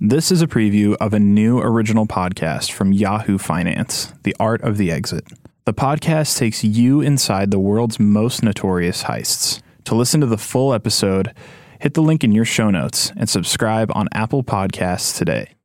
This is a preview of a new original podcast from Yahoo Finance, The Art of the Exit. The podcast takes you inside the world's most notorious heists. To listen to the full episode, hit the link in your show notes and subscribe on Apple Podcasts today.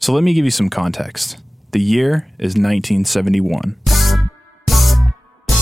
So let me give you some context. The year is 1971.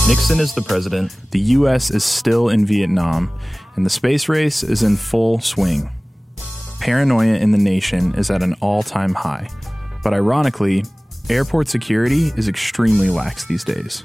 Nixon is the president, the US is still in Vietnam, and the space race is in full swing. Paranoia in the nation is at an all time high, but ironically, airport security is extremely lax these days.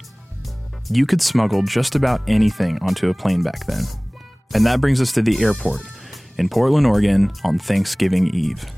You could smuggle just about anything onto a plane back then. And that brings us to the airport in Portland, Oregon on Thanksgiving Eve.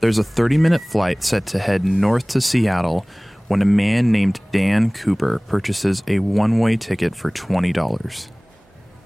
There's a 30 minute flight set to head north to Seattle when a man named Dan Cooper purchases a one way ticket for $20.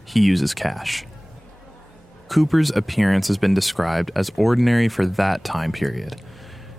He uses cash. Cooper's appearance has been described as ordinary for that time period,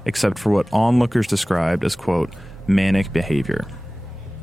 except for what onlookers described as, quote, manic behavior.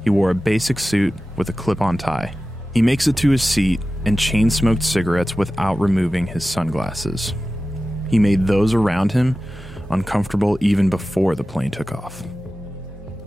He wore a basic suit with a clip on tie. He makes it to his seat and chain smoked cigarettes without removing his sunglasses. He made those around him uncomfortable even before the plane took off.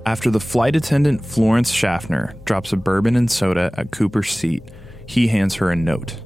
After the flight attendant Florence Schaffner drops a bourbon and soda at Cooper's seat, he hands her a note.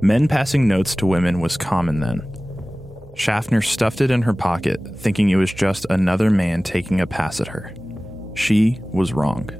Men passing notes to women was common then. Schaffner stuffed it in her pocket, thinking it was just another man taking a pass at her. She was wrong.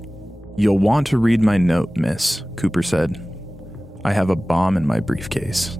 You'll want to read my note, miss, Cooper said. I have a bomb in my briefcase.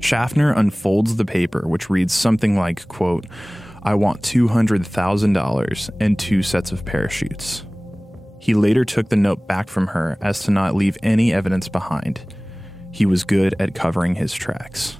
Schaffner unfolds the paper, which reads something like, quote, I want $200,000 and two sets of parachutes. He later took the note back from her as to not leave any evidence behind he was good at covering his tracks.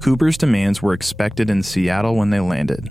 Cooper's demands were expected in Seattle when they landed.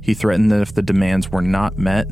He threatened that if the demands were not met,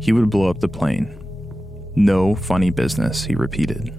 he would blow up the plane. No funny business, he repeated.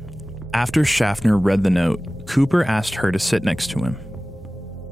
After Schaffner read the note, Cooper asked her to sit next to him.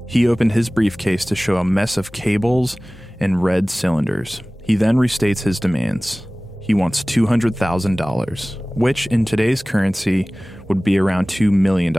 He opened his briefcase to show a mess of cables and red cylinders. He then restates his demands. He wants $200,000, which in today's currency would be around $2 million,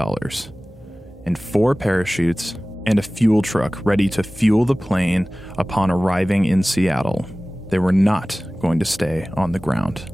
and four parachutes and a fuel truck ready to fuel the plane upon arriving in Seattle. They were not going to stay on the ground.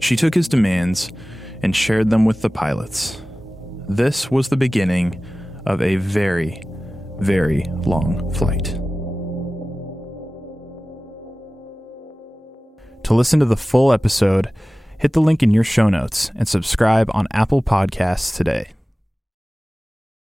She took his demands and shared them with the pilots. This was the beginning of a very, very long flight. To listen to the full episode, hit the link in your show notes and subscribe on Apple Podcasts today.